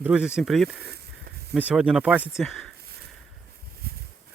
Друзі, всім привіт! Ми сьогодні на пасіці.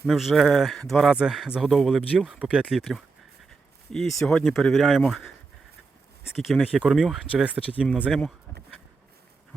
Ми вже два рази загодовували бджіл по 5 літрів. І сьогодні перевіряємо, скільки в них є кормів, чи вистачить їм на зиму.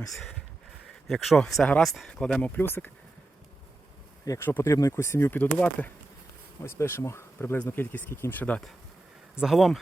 Ось. Якщо все гаразд, кладемо плюсик. Якщо потрібно якусь сім'ю підгодувати, ось пишемо приблизно кількість, скільки їм ще дати. Загалом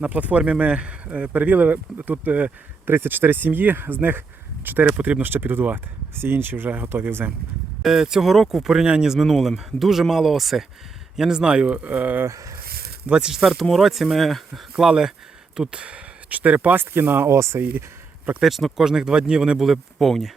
на платформі ми е, перевірили тут е, 34 сім'ї, з них 4 потрібно ще підгодувати. Всі інші вже готові взимку. Е, Цього року в порівнянні з минулим дуже мало оси. Я не знаю, е, у 24-му році ми клали тут 4 пастки на оси і практично кожних два дні вони були повні.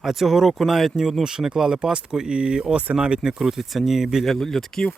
А цього року навіть ні одну ще не клали пастку і оси навіть не крутяться ні біля льотків,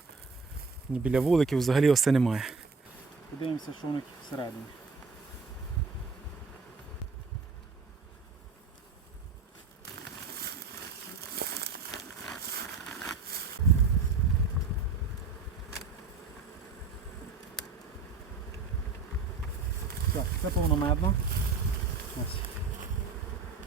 ні біля вуликів, взагалі оси немає. Подивимося, що у них всередині. Так, це повномедно. Ось.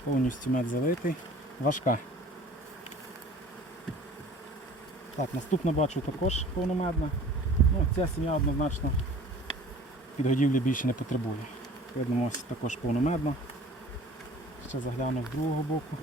Повністю мед залитий. Важка. Так, наступно бачу також повномедна. Ну, ця сім'я однозначно підгодівлі більше не потребує. Видно, ось також повномедно. Ще загляну з другого боку.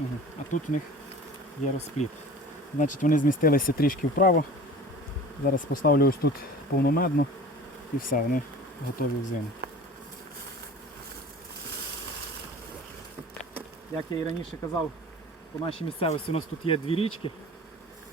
Угу. А тут в них є розпліт. Значить вони змістилися трішки вправо. Зараз поставлю ось тут повномедну і все, вони готові в зиму. Як я і раніше казав, по нашій місцевості у нас тут є дві річки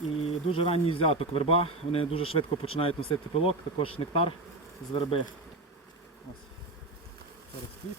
і дуже ранній взяток верба. Вони дуже швидко починають носити пилок, також нектар з верби. Ось. Це розпліт.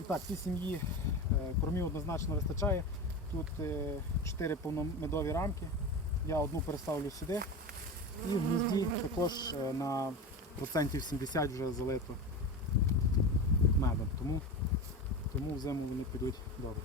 І так, цій сім'ї е, кормів однозначно вистачає. Тут 4 повномедові рамки. Я одну переставлю сюди. І в гнізді також е, на процентів 70 вже залито медом. Тому, тому в зиму вони підуть добре.